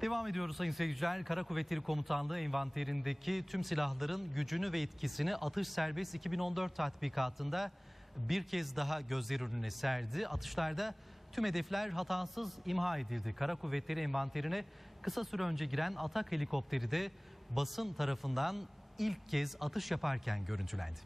Devam ediyoruz sayın seyirciler. Kara Kuvvetleri Komutanlığı envanterindeki tüm silahların gücünü ve etkisini atış serbest 2014 tatbikatında bir kez daha gözler önüne serdi. Atışlarda tüm hedefler hatasız imha edildi. Kara Kuvvetleri envanterine kısa süre önce giren atak helikopteri de basın tarafından ilk kez atış yaparken görüntülendi.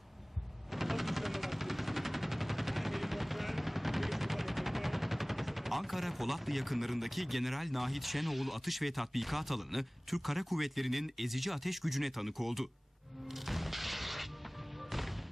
Ankara Polatlı yakınlarındaki General Nahit Şenoğlu atış ve tatbikat alanı Türk Kara Kuvvetleri'nin ezici ateş gücüne tanık oldu.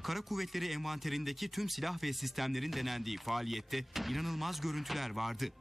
Kara Kuvvetleri envanterindeki tüm silah ve sistemlerin denendiği faaliyette inanılmaz görüntüler vardı.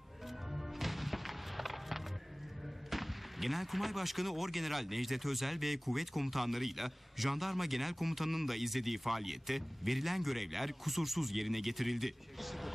Genelkurmay Başkanı Orgeneral Necdet Özel ve kuvvet komutanlarıyla Jandarma Genel Komutanı'nın da izlediği faaliyette verilen görevler kusursuz yerine getirildi.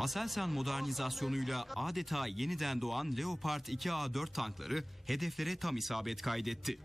Aselsan modernizasyonuyla adeta yeniden doğan Leopard 2A4 tankları hedeflere tam isabet kaydetti.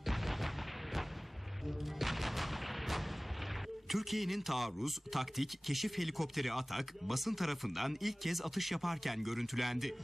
Türkiye'nin taarruz, taktik, keşif helikopteri Atak basın tarafından ilk kez atış yaparken görüntülendi.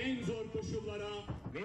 En zor koşullara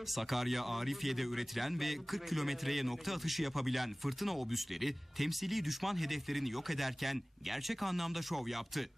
Sakarya Arifiye'de üretilen ve 40 kilometreye nokta atışı yapabilen fırtına obüsleri temsili düşman hedeflerini yok ederken gerçek anlamda şov yaptı.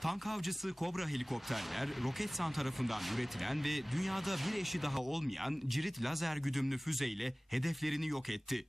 Tank avcısı Kobra helikopterler Roketsan tarafından üretilen ve dünyada bir eşi daha olmayan cirit lazer güdümlü füzeyle hedeflerini yok etti.